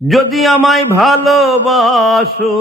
যদি আমায় ভালোবাসো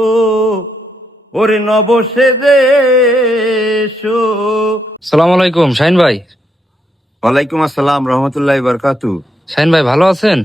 ওরে নবসে দেশো সালাম আলাইকুম শাহিন ভাই। ওয়ালাইকুম আসসালাম রহমতুল্লাহ বরকাতু। শাহিন ভাই ভালো আছেন?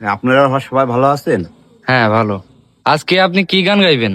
আপনারা সবাই ভালো আছেন? হ্যাঁ ভালো। আজকে আপনি কি গান গাইবেন?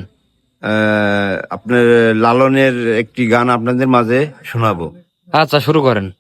আহ, আপনার লালনের একটি গান আপনাদের মাঝে শোনাবো। আচ্ছা শুরু করেন।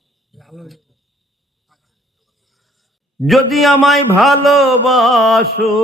যদি আমায় ভালোবাসো,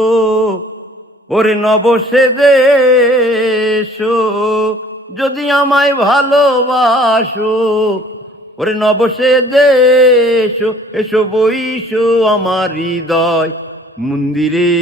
ওরে নবসে দেশো যদি আমায় ভালোবাসো, ওরে নবসে দেশো এসো বইসো আমার হৃদয় মন্দিরে।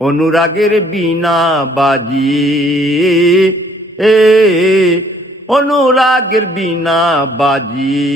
অনুরাগের বিনা বাজিয়ে এ অনুরাগের বিনা বাজি।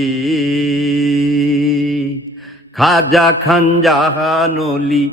খাজা খান জাহানলি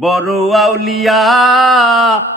বড় আউলিয়া,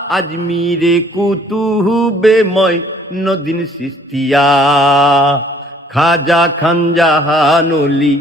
আজমিরে কুতুহুবে ময় নদিন সিস্তিয়া খাজা খান জাহানলি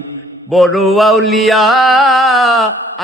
বড় আউলিয়া,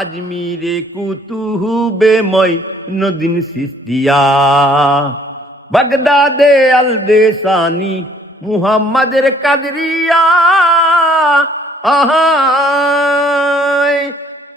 আজমিরে কুতুহুবে ময় নদিন সিস্তিয়া বাগদাদে আলদেসানি মুহাম্মাদের কাদরিয়া। আহাই।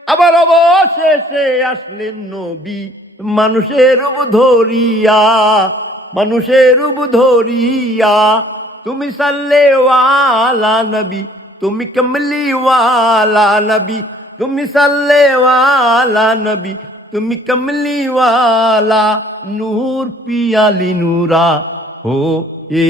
আবার অবশেষে আসলেন নবী মানুষের রূপ ধরিয়া। মানুষের রূপ ধরিয়া। তুমি সাল্লেওয়ালা নবী, তুমি কমলিওয়ালা নবী, তুমি সাল্লেওয়ালা নবী তুমি কমলিওয়ালা, নূর পিয়ালি নূরা, হো, এ,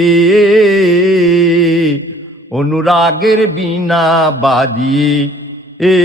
অনুরাগের বিনা বাজিয়ে এ,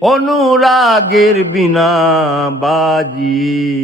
অনুরাগের বিনা বাজিয়ে।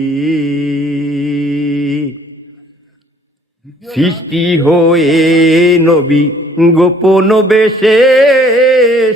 সৃষ্টি হয়ে নবী গোপন বেশে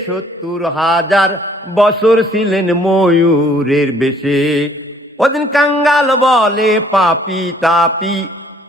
সত্তর হাজার বছর ছিলেন ময়ূরের বেশে। ওদিন কাঙ্গাল বলে, পাপি তাপি,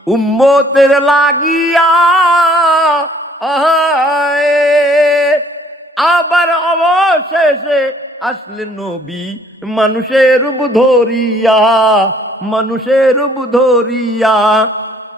উম্মতের লাগিয়া আবার অবশেষে আসলেন নবী, মানুষের রূপ ধরিয়া, মানুষের রূপ ধরিয়া।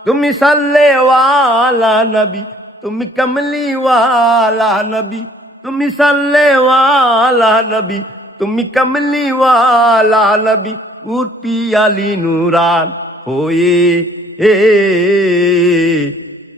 তুমি সাল্লেওয়ালা নবী, তুমি কমলিওয়ালা নবী তুমি সাল্লেওয়ালা নবী, তুমি কমলিওয়ালা নবী উঠি আলি নুরান হয়ে। এ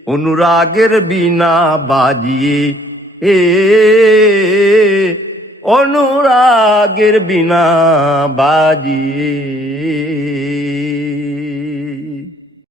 অনুরাগের বিনা বাজিয়ে। এ, অনুরাগের বিনা বাজিয়ে।